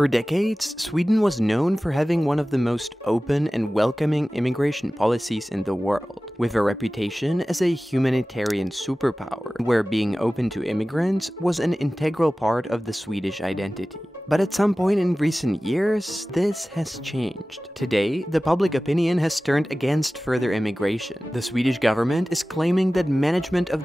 For decades, Sweden was known for having one of the most open and welcoming immigration policies in the world, with a reputation as a humanitarian superpower, where being open to immigrants was an integral part of the Swedish identity. But at some point in recent years, this has changed. Today, the public opinion has turned against further immigration. The Swedish government is claiming that management of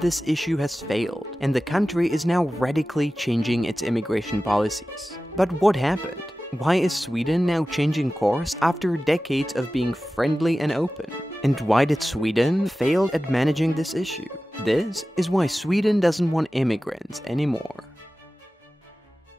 this issue has failed, and the country is now radically changing its immigration policies. But what happened? Why is Sweden now changing course after decades of being friendly and open? And why did Sweden fail at managing this issue? This is why Sweden doesn't want immigrants anymore.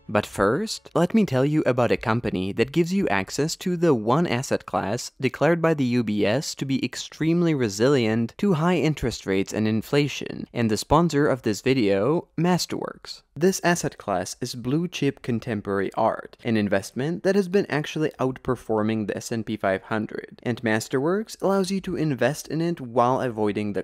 But first, let me tell you about a company that gives you access to the one asset class declared by the UBS to be extremely resilient to high interest rates and inflation, and the sponsor of this video, Masterworks. This asset class is blue chip contemporary art, an investment that has been actually outperforming the S&P 500, and Masterworks allows you to invest in it while avoiding the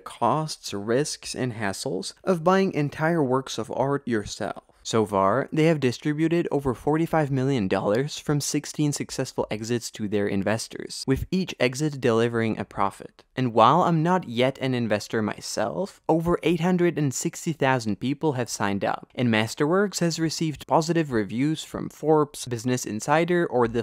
costs, risks, and hassles of buying entire works of art yourself. So far, they have distributed over $45 million from 16 successful exits to their investors, with each exit delivering a profit. And while I'm not yet an investor myself, over 860,000 people have signed up, and Masterworks has received positive reviews from Forbes, Business Insider, or the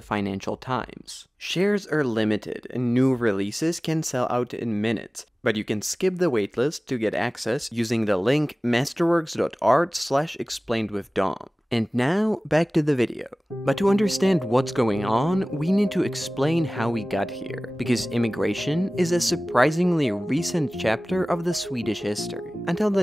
Financial Times. Shares are limited, and new releases can sell out in minutes, but you can skip the waitlist to get access using the link masterworks.art slash explained with Dom. And now, back to the video. But to understand what's going on, we need to explain how we got here, because immigration is a surprisingly recent chapter of the Swedish history. Until the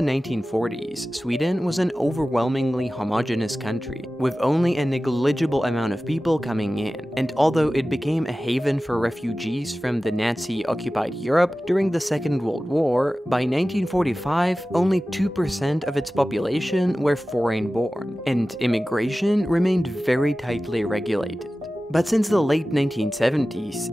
1940s, Sweden was an overwhelmingly homogeneous country, with only a negligible amount of people coming in, and although it became a haven for refugees from the Nazi-occupied Europe during the Second World War, by 1945 only 2% of its population were foreign-born, and immigration remained very tightly regulated. But since the late 1970s,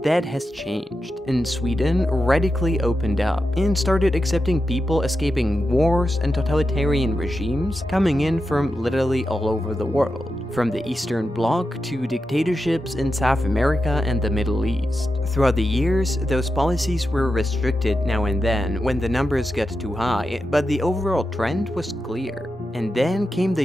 that has changed, and Sweden radically opened up and started accepting people escaping wars and totalitarian regimes coming in from literally all over the world, from the Eastern Bloc to dictatorships in South America and the Middle East. Throughout the years, those policies were restricted now and then when the numbers got too high, but the overall trend was clear. And then came the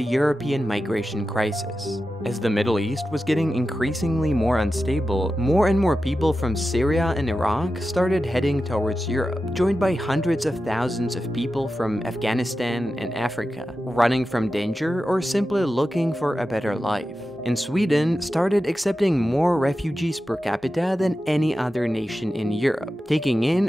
European migration crisis. As the Middle East was getting increasingly more unstable, more and more people from Syria and Iraq started heading towards Europe, joined by hundreds of thousands of people from Afghanistan and Africa, running from danger or simply looking for a better life. And Sweden started accepting more refugees per capita than any other nation in Europe, taking in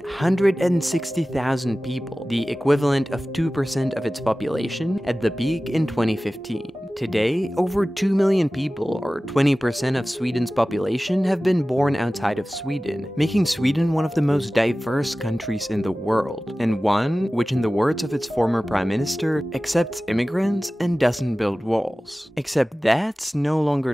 160,000 people, the equivalent of 2% of its population at the peak in 2015. Today, over 2 million people, or 20% of Sweden's population, have been born outside of Sweden, making Sweden one of the most diverse countries in the world, and one which, in the words of its former prime minister, accepts immigrants and doesn't build walls. Except that's no longer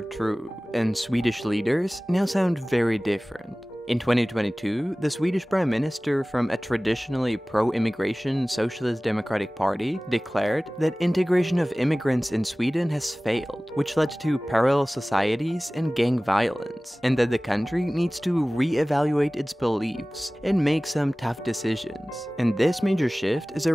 true, and Swedish leaders now sound very different. In 2022, the Swedish Prime Minister from a traditionally pro-immigration Socialist Democratic Party declared that integration of immigrants in Sweden has failed, which led to parallel societies and gang violence, and that the country needs to re-evaluate its beliefs and make some tough decisions. And this major shift is a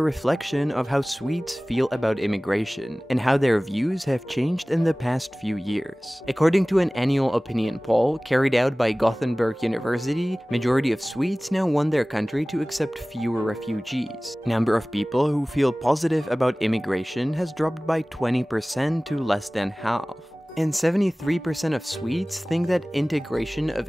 reflection of how Swedes feel about immigration, and how their views have changed in the past few years. According to an annual opinion poll carried out by Gothenburg University, University, majority of Swedes now want their country to accept fewer refugees. Number of people who feel positive about immigration has dropped by 20% to less than half and 73% of Swedes think that integration of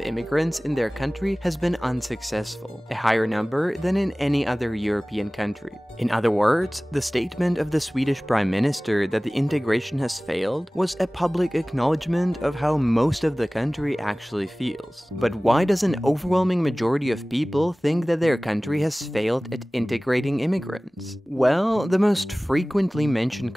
immigrants in their country has been unsuccessful, a higher number than in any other European country. In other words, the statement of the Swedish Prime Minister that the integration has failed was a public acknowledgement of how most of the country actually feels. But why does an overwhelming majority of people think that their country has failed at integrating immigrants? Well, the most frequently mentioned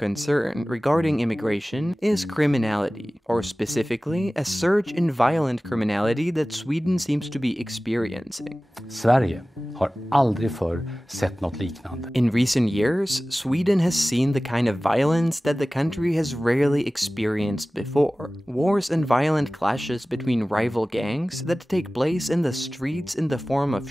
concern regarding immigration is criminality or specifically a surge in violent criminality that Sweden seems to be experiencing. Sverige har aldrig förr sett något liknande. In recent years, Sweden has seen the kind of violence that the country has rarely experienced before. Wars and violent clashes between rival gangs that take place in the streets in the form of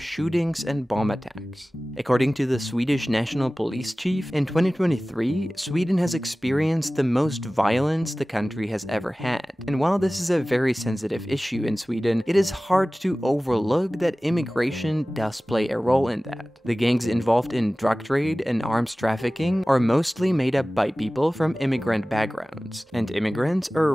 shootings and bomb attacks. According to the Swedish National Police Chief, in 2023, Sweden has experienced the most violence the country has ever had. And while this is a very sensitive issue in Sweden, it is hard to overlook that immigration does play a role in that. The gangs involved in drug trade and arms trafficking are mostly made up by people from immigrant backgrounds, and immigrants are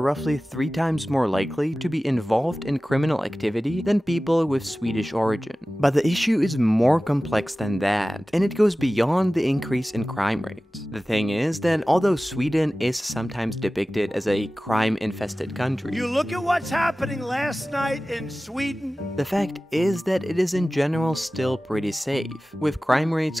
roughly three times more likely to be involved in criminal activity than people with Swedish origin. But the issue is more complex than that, and it goes beyond the increase in crime rates. The thing is that although Sweden is sometimes depicted as a crime-infested country, You look at what's happening last night in Sweden. the fact is that it is in general still pretty safe, with crime rates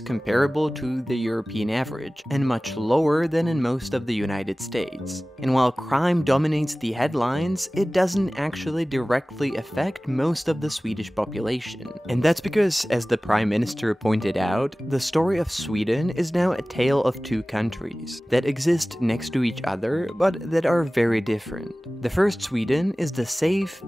comparable to the European average and much lower than in most of the United States. And while crime dominates the headlines, it doesn't actually directly affect most of the Swedish population. And that's because, as the Prime Minister pointed out, the story of Sweden is now a tale of two countries that exist next to each other but that are very different. The first Sweden is the safe,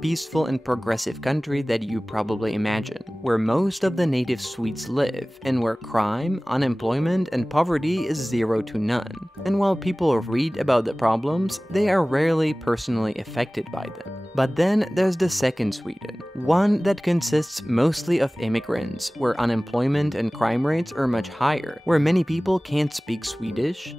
peaceful, and progressive country that you probably imagine, where most of the native Swedes live, and where crime, unemployment, and poverty is zero to none. And while people read about the problems, they are rarely personally affected by them. But then there's the second Sweden, one that consists mostly of immigrants, where unemployment and crime rates are much higher, where many people can't speak Swedish,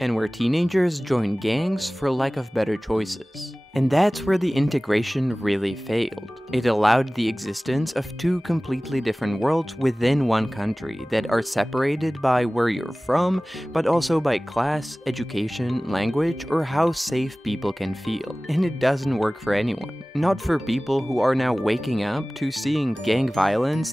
and where teenagers join gangs for lack of better choices. And that's where the integration really failed. It allowed the existence of two completely different worlds within one country that are separated by where you're from, but also by class, education, language, or how safe people can feel. And it doesn't work for anyone. Not for people who are now waking up to seeing gang violence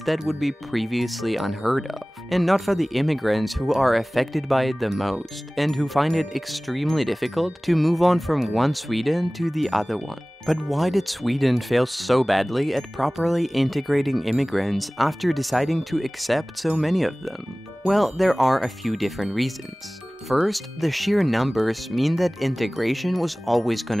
that would be previously unheard of. And not for the immigrants who are affected by it the most, and who find it extremely difficult to move on from one Sweden to the other one. But why did Sweden fail so badly at properly integrating immigrants after deciding to accept so many of them? Well, there are a few different reasons. First, the sheer numbers mean that integration was always going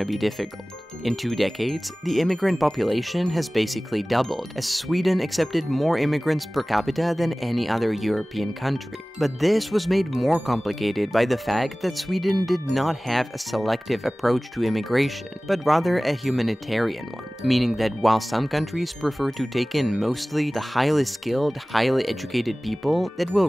to be difficult. In two decades, the immigrant population has basically doubled, as Sweden accepted more immigrants per capita than any other European country. But this was made more complicated by the fact that Sweden did not have a selective approach to immigration, but rather a humanitarian one, meaning that while some countries prefer to take in mostly the highly skilled, highly educated people that will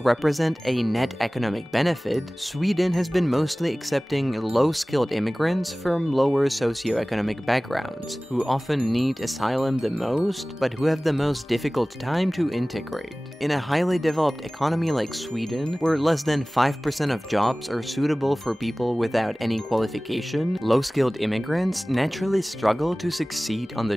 represent a net economic benefit, Sweden has been mostly accepting low-skilled immigrants from lower socioeconomic backgrounds, who often need asylum the most, but who have the most difficult time to integrate. In a highly developed economy like Sweden, where less than 5% of jobs are suitable for people without any qualification, low-skilled immigrants naturally struggle to succeed on the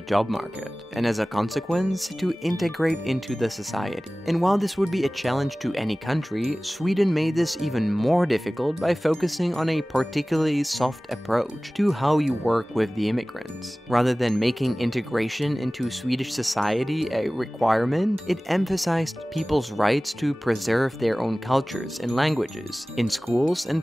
job market, and as a consequence, to integrate into the society. And while this would be a challenge to any country, Sweden made this even more difficult by focusing on a particularly soft approach to how you work with the immigrants. Rather than making integration into Swedish society a requirement, it emphasized people's rights to preserve their own cultures and languages in schools and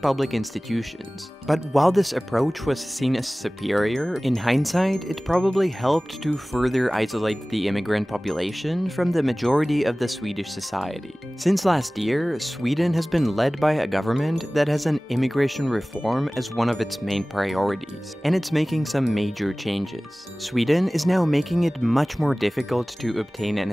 public institutions. But while this approach was seen as superior, in hindsight, it probably helped to further isolate the immigrant population from the majority of the Swedish society. Since last year, Sweden has been led by a government that has an immigration reform as one of its main priorities, and it's making some major changes. Sweden is now making it much more difficult to obtain an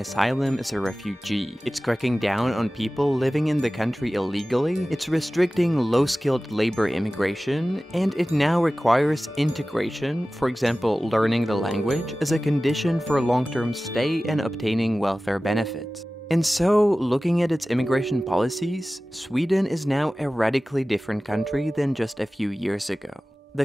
asylum as a refugee. It's cracking down on people living in the country illegally, it's restricting low-skilled labor immigration, and it now requires integration, for example learning the language, as a condition for long-term stay and obtaining welfare benefits. And so, looking at its immigration policies, Sweden is now a radically different country than just a few years ago. The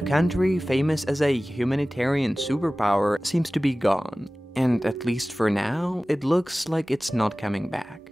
country, famous as a humanitarian superpower, seems to be gone. And at least for now, it looks like it's not coming back.